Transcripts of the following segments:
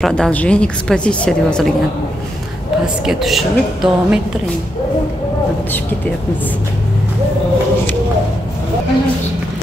продолжение экспозиция yozilgan pastga tushib davom ettiring tushib ketyapmiz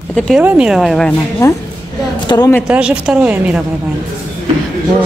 это первая мировая война да? втором этаже вторая мировая война.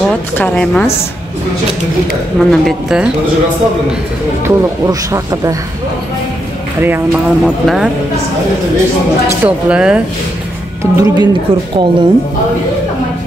Вот qaraymiz mana bu yerda to'liq urush haqida real ma'lumotlar kitoblar bu durbinni ko'rib qoldim.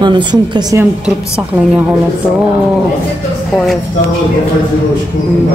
Mana sumkasi ham turibdi saqlangan holatda. O hmm.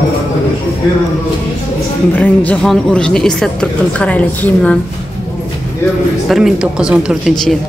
birinchi jahon urushini eslatib turibdim qaranglar kiyimlarni bir ming to'qqiz yuz o'n to'rtinchi yil.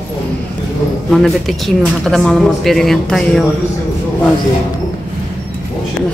Mana bu yerda kiyimlar haqida ma'lumot berilgan tayyor.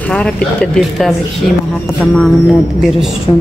Har bitta detalli kiyim haqida ma'lumot berish uchun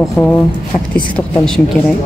oho faktisk to'xtalishim kerak.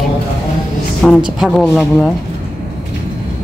Manimcha pagollar bular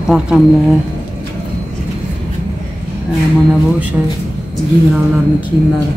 raqamlar mana bu o'sha generallarni kiyimlari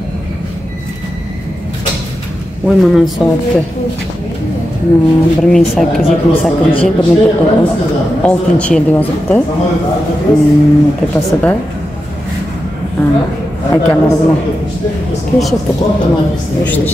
voy mana soati bir ming sakkiz yuz yetmish sakkizinchi yil bir ming to'qqiz yuz oltinchi yil deb yozibdi tepasida haykallar bilan peshobda turibdi mana urushda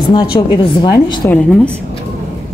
Значок, это звание, что ли, Намаз?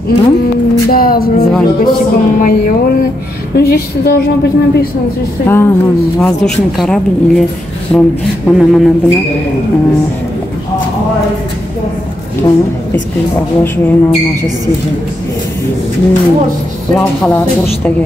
Ну? Да, вроде бы типа майор. Ну, здесь должно быть написано. Ага, воздушный корабль или ром. Она, она, она. eski bog'lar shu jurnalni sizga Ну urushdagi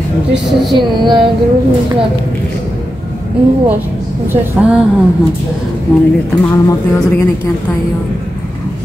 mana bu yerda ma'lumotlar yozilgan ekan tayyor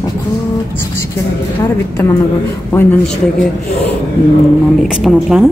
O'qib chiqish kerak. Har bitta mana bu oynaning ichidagi mm, mana bu eksponatlarni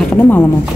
haqida ma'lumot.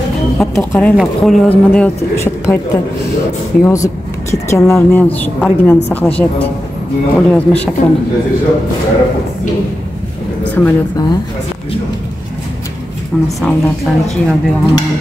Hatto qaranglar, qo'lyozmada o'sha paytda yozib ketganlarni ham shu originalni saqlashyapti. qo'lyozma shaklini. Samolyotlar. Mana soldatlar kiyadi bu yog'i.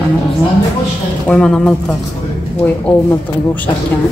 Mana uzun. Voy mana miltiq. Voy ov miltig'iga o'xshar ekan.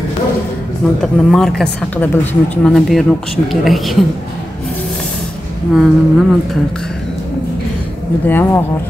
Miltiqni markasi haqida bilishim uchun mana bu yerni o'qishim kerak. Mana miltiq. Juda ham og'ir.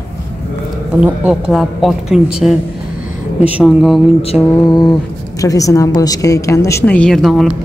Buni o'qlab otguncha, nishonga olguncha u professional bo'lish kerak ekanda, shunday yerdan olib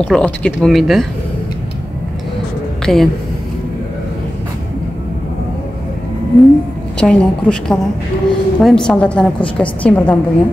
o'qlab otib ketib bo'lmaydi. Qiyin. Hmm, choynak krujkalar doim soldatlarni krujkasi temirdan bo'lgan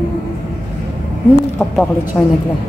Hmm, qopqoqli choynaklar.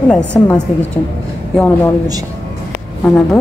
Qulay sinmasligi uchun yonida olib yurish mana bu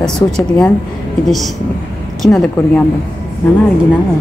e, suv ichadigan idish kinoda ko'rgandim. Mana originali.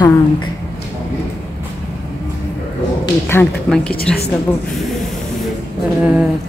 Tank. E, tank debman kechirasizlar bu e,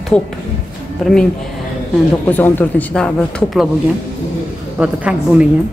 to'p. Bir ming to'qqiz yuz o'n to'rtinchi yilda bir to'plar bo'lgan. Bu yerda tank bo'lmagan.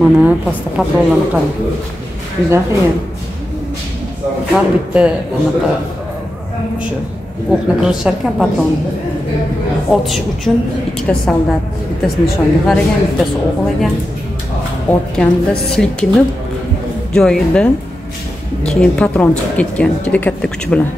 Mana pastda patronlarni qarang. Juda qiyin har bitta anaqa o'sha o'qni kiritishar ekan patronni otish uchun ikkita soldat bittasi nishonga qaragan bittasi o'g'lagan. Otganda silkinib joyida keyin patron chiqib ketgan. Juda katta kuch bilan.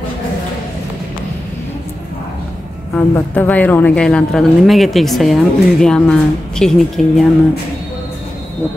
Albatta vayronaga aylantiradi. Nimaga tegsa ham uygami texnikagami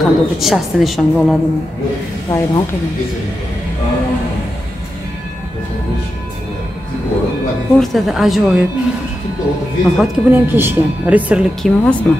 qandaydir shaxsni nishonga oladimi? Vayron qilgan. O'rtada ajoyib. Nahotki buni ham kiyishgan ritsarlik kiyim emasmi?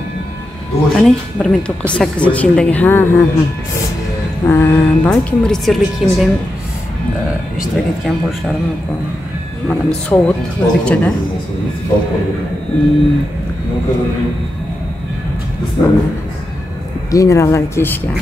Qani bir ming to'qqiz yuz sakkizinchi yildagi ha ha ha. Balkim ritsarlik kiyimda ham e, ishtirok etgan bo'lishlari mumkin. Mana bu sovut o'zbekchada. Hmm. Generallar kiyishgan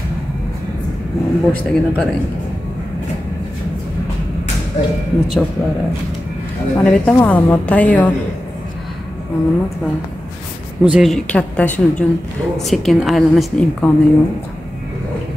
boshidagini qarang. Nachoklari mana bu yerda ma'lumot tayyor ma'lumotlar muzey katta shuning uchun sekin aylanishni imkoni yo'q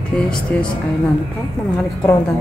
tez tez aylanib Ha, mana haligi quroldan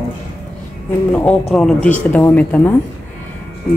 men buni ov quroli deyishda davom etaman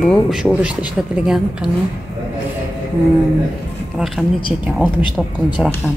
bu o'sha urushda ishlatilgan qani Hmm, raqam necha ekan oltmish to'qqizinchi raqam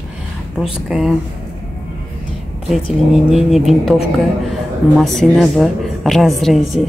русская третье линейная винтовка masina в разрезе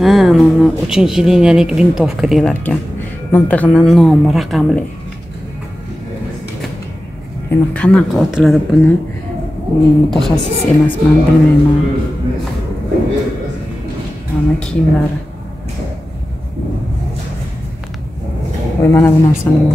ha mana uchinchi liniyalik vintovka deyilar ekan miltig'ini nomi raqamli. Endi qanaqa otiladi buni? Men mutaxassis emasman bilmayman. Mana kiyimlari. Voy mana bu narsa nima?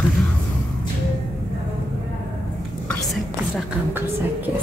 Qara qirq sakkiz raqam qirq sakkiz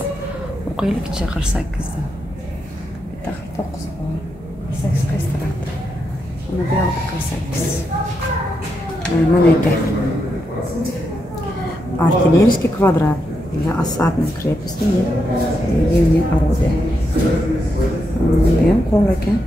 o'qiylikchi qirq sakkiz bitta qirq to'qqiz bor qirq sakkiz qaysi tarafda mana bu yoqda qirq sakkiz mana ekan артиллерийский квадрат или осадной крепости нет древней орудия bu ham qo'l ekan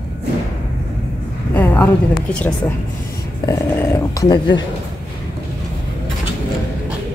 орудие deb kechirasizlar qandaydir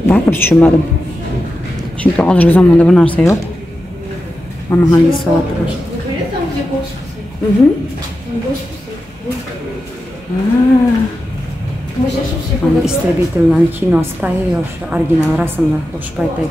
baribir tushunmadim chunki hozirgi zamonda bu narsa yo'q mana hangi soatlar Говорит там, где Mana истребительlarni kinosi tayyor shu original rasmlar o'sha paytdagi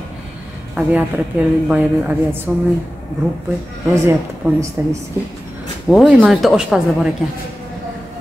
aviaторы первой боевой aviaционной группы yozyapti по-исторически voy mana bitta oshpazlar bor ekan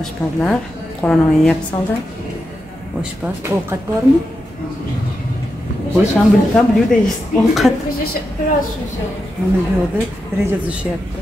oshpazlar qora non yeyapti soldat oshpaz ovqat bormi voy там блю- там блюдо есть ovqat Мы здесь операцию сделали. mana bu yoqda reja tuzishyapti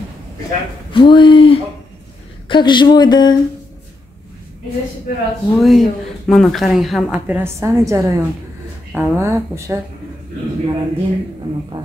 voy как живой да voy mana qarang ham operatsiyani jarayon va o'sha mana din anaqa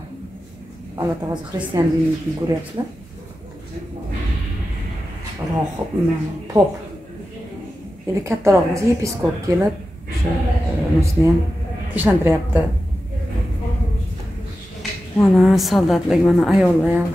albatta hozir xristian dinini ko'ryapsizlar rohib pop endi kattaroq bo'lsa yepiskop kelib o'sha unisini ham tinchlantiryapti mana soldatlar mana ayollar ham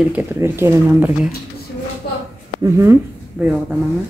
yelka turib kelin bilan birga. Mhm. Bu yoqda mana.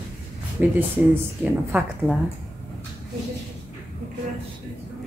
Meditsinskiy faktlar.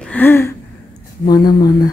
Mana mana.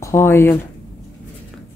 Qoyil.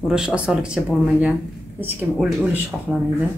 Urush osonlikcha bo'lmagan. Hech kim o'lish xohlamaydi.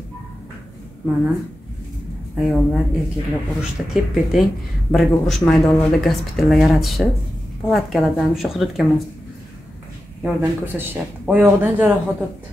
Mana. Ayollar erkaklar urushda teppa teng birga urush maydonlarida gospitallar yaratishib palatkalardan o'sha hududga mos yordam ko'rsatishyapti oyog'idan jarohat olibdi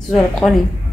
siz olib qoling.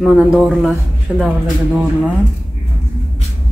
Mana dorilar o'sha davrdagi dorilar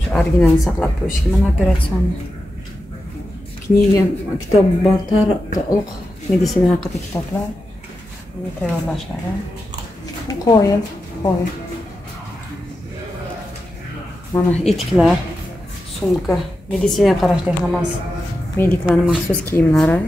shu originalni saqlab qo'yishga mana operatsionni kniga kitob bor tariq meditsina haqida kitoblar. Tayyorlashlari. Qoyil qoyil. Mana etiklar sumka meditsinaga qarashli hammasi mediklarni maxsus kiyimlari.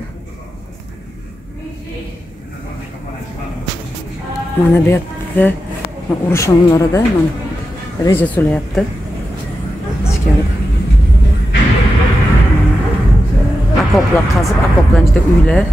Mana bu yerda urush onlarida mana reja so'layapti. Ichkarida. Hmm. Okoplar qazib okoplarni ichida uylar.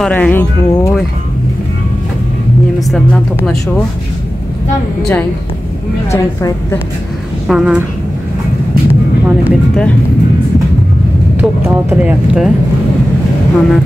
Qarang voy nemislar bilan to'qnashuv. Jang. Jang payti mana mana bu yerda to'pdan otilyapti mana.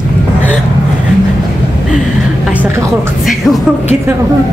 Ashaqa qo'rqitsa qo'rqib ketaman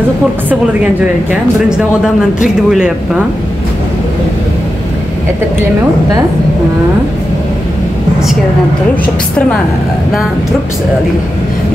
o'zi qo'rqitsa bo'ladigan joy ekan. Birinchidan odamdan tirik deb o'ylayapman это пулемет-da ichkaridan turib shu pistirmadan turib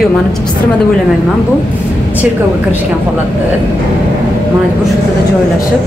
yo'q manimcha pistirma deb o'ylamayman. Bu cherkovga kirishgan holatda. Mana bu shuntada joylashib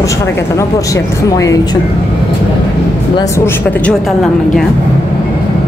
urush harakatini olib borishyapti himoya uchun. Bilasiz urush payti joy tanlanmagan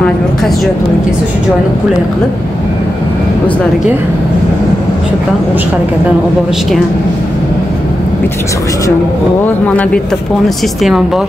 majbur qaysi joy to'g'ri kelsa shu joyni qulay qilib o'zlariga shu yerdan urush harakatlarini olib borishgan bitib chiqish uchun. Voy mana bu yerda polni sistema bor.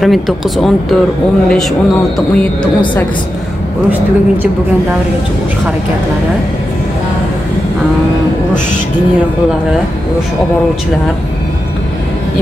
bir ming to'qqiz yuz o'n to'rt o'n besh o'n olti o'n yetti o'n sakkiz urush tugaguncha bo'lgan davrgacha urush harakatlari urush generallari urush olib boruvchilar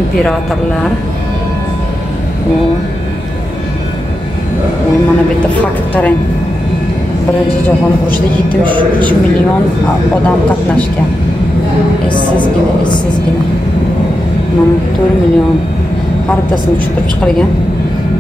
imperatorlar. Voy. Mana bu yerda fakt qarang birinchi jahon urushida yetmish uch million odam qatnashgan essizgina essizgina mana to'rt million har bittasini tushuntirib chiqargan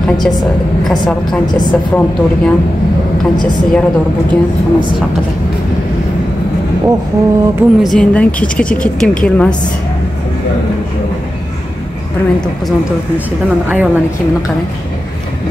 qanchasi kasal qanchasi frontda o'lgan qanchasi yarador bo'lgan hammasi haqida oho bu muzeydan kechgacha ketgim kelmas bir ming to'qqiz yuz o'n to'rtinchi yilda mana ayollarni kiyimini qarang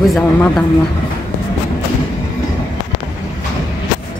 go'zal madamlar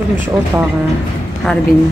turmush o'rtog'i harbiyni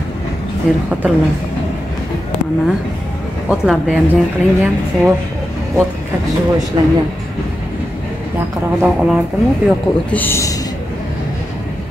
er xotinlar. Mana otlarda ham jang qilingan ho'p ot как живой ishlangan. Yaqinroqdan olardimi bu yoqqa o'tish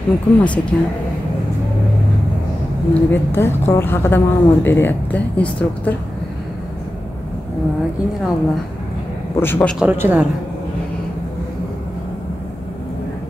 mumkin emas ekan. Mana bu yerda qurol haqida ma'lumot beryapti instruktor va generallar urush boshqaruvchilari.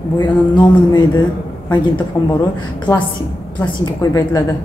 Bu yana nomi nima edi? Magnitofon boru plastik plastinka qo'yib aytiladi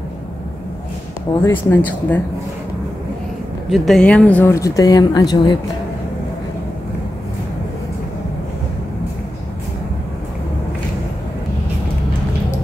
hozir esimdan chiqdi. Judayam zo'r judayam ajoyib.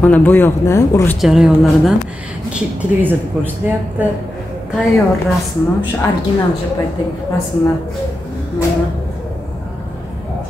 Mana bu yoqda urush jarayonlaridan televizorda ko'rsatilyapti tayyor rasmi o'sha original o'sha paytdagi rasmlar.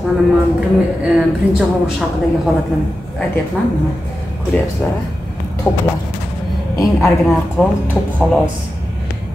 Mana man bir e, birinchi jahon urushi haqidagi holatlarni aytyapman. Mana ko'ryapsizlar to'plar. Eng original qurol to'p xolos.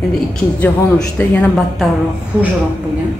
Endi ikkinchi jahon urushida yana battarroq hujroq bo'lgan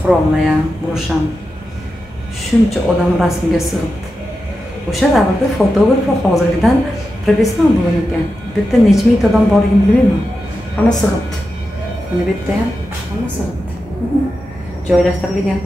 qurollar ham urush ham. Shuncha odam rasmga sig'ibdi o'sha davrda fotograflar hozirgidan professional bo'lgan ekan. Bu yerda necha mingta odam borligini bilmayman. Hamma sig'ibdi. Mana bu yerda ham hamma sig'ibdi. Joylashtirilgan.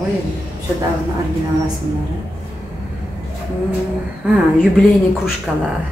Qoyil o'sha davrni original rasmlari ha yubileyniy krужкалар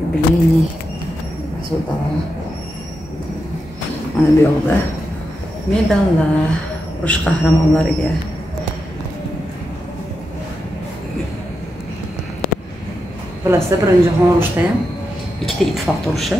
yubileyniy посудаlar mana bu yoqda medallar urush qahramonlariga bilasizlar birinchi jahon urushida ham ikkita ittifoq turishi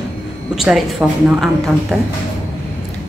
uchlar ittifoqidan antanta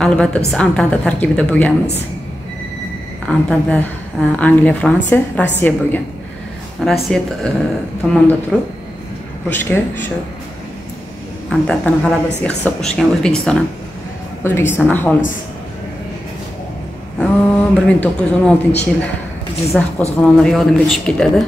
albatta biz antanta tarkibida bo'lganmiz antanta e, angliya fransiya rossiya bo'lgan. Rossiya e, tomonda turib urushga shu antantani g'alabasiga hissa qo'shgan o'zbekiston ham. O'zbekiston aholisi. Bir ming to'qqiz yuz o'n oltinchi yil jizzax qo'zg'olonlari yodimga tushib ketadi.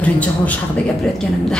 Birinchi urush haqida gapirayotganimda.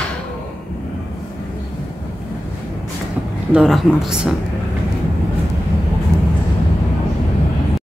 Xudo rahmat qilsin